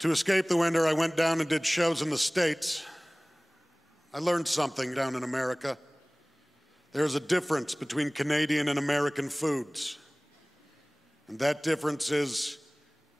To escape the winter, I went down and did shows in the States. I learned something down in America. There's a difference between Canadian and American foods. And that difference is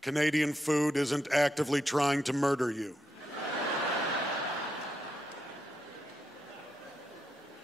Canadian food isn't actively trying to murder you.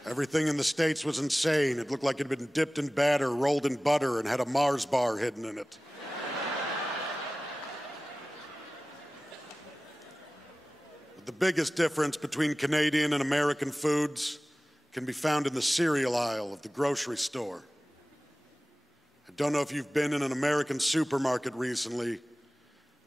Everything in the States was insane. It looked like it had been dipped in batter, rolled in butter, and had a Mars bar hidden in it. The biggest difference between Canadian and American foods can be found in the cereal aisle of the grocery store. I don't know if you've been in an American supermarket recently,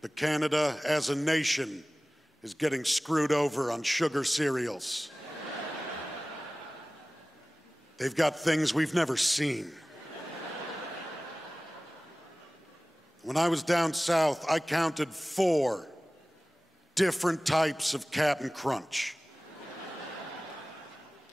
but Canada as a nation is getting screwed over on sugar cereals. They've got things we've never seen. When I was down south, I counted four different types of Cap'n Crunch.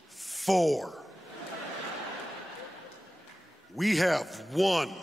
Four. We have one.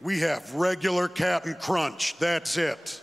We have regular Cap'n Crunch. That's it.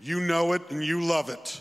You know it and you love it.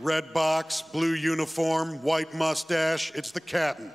Red box, blue uniform, white mustache. It's the Cap'n.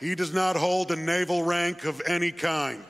He does not hold a naval rank of any kind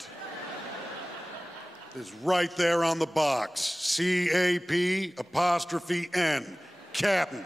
is right there on the box. C A P apostrophe N. Captain.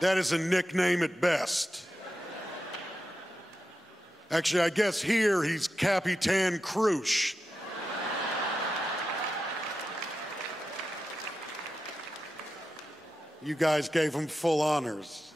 That is a nickname at best. Actually, I guess here he's Capitan Crush. You guys gave him full honors.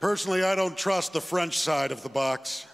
Personally, I don't trust the French side of the box.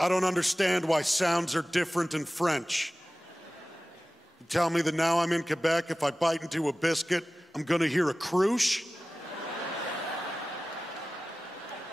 I don't understand why sounds are different in French. You tell me that now I'm in Quebec, if I bite into a biscuit, I'm gonna hear a cruche?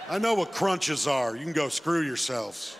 I know what crunches are. You can go screw yourselves.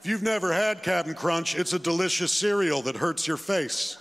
If you've never had Cap'n Crunch, it's a delicious cereal that hurts your face.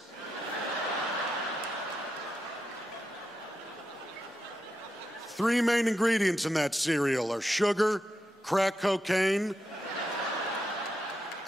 Three main ingredients in that cereal are sugar, crack cocaine,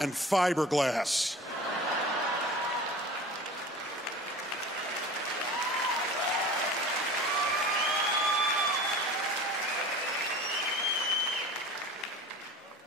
and fiberglass.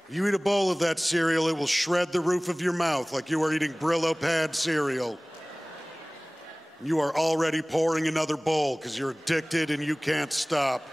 You eat a bowl of that cereal, it will shred the roof of your mouth like you are eating Brillo pad cereal. You are already pouring another bowl because you're addicted and you can't stop.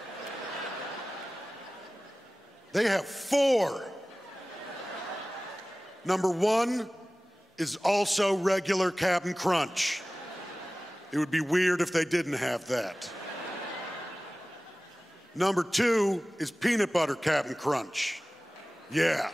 They have four. Number one is also regular Cap'n Crunch. It would be weird if they didn't have that. Number two is peanut butter Cap'n Crunch. Yeah.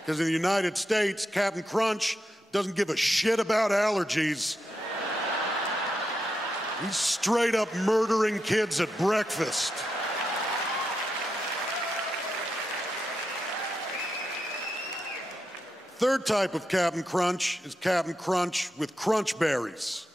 Because in the United States, Cap'n Crunch doesn't give a shit about allergies. He's straight up murdering kids at breakfast. Third type of Cap'n Crunch is Cap'n Crunch with crunch berries.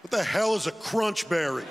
What the hell is a crunch berry?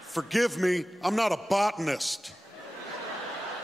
Forgive me, I'm not a botanist.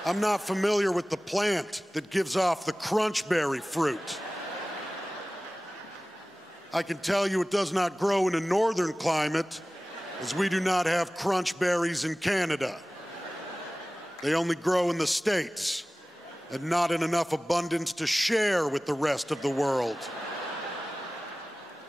I'm not familiar with the plant that gives off the crunchberry fruit. I can tell you it does not grow in a northern climate, as we do not have crunch berries in Canada. They only grow in the States and not in enough abundance to share with the rest of the world.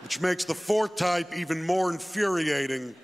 Which makes the fourth type even more infuriating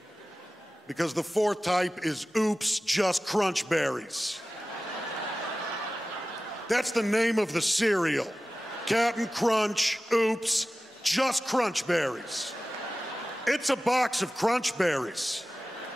because the fourth type is oops, just crunch berries. That's the name of the cereal. Cap'n Crunch, oops, just crunch berries. It's a box of crunch berries.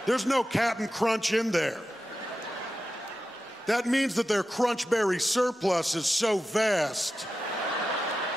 There's no Cap'n Crunch in there. That means that their crunchberry surplus is so vast,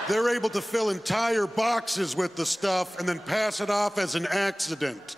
they're able to fill entire boxes with the stuff and then pass it off as an accident.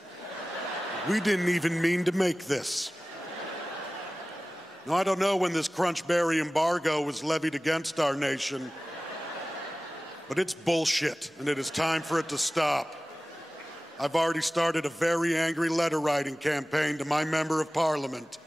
We didn't even mean to make this. Now, I don't know when this crunchberry embargo was levied against our nation, but it's bullshit, and it is time for it to stop. I've already started a very angry letter writing campaign to my member of parliament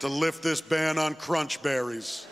to lift this ban on crunch berries.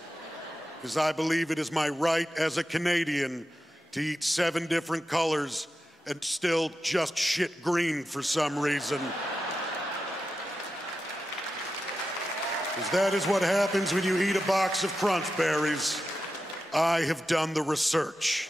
Because I believe it is my right as a Canadian to eat seven different colors and still just shit green for some reason. Because that is what happens when you eat a box of crunch berries. I have done the research.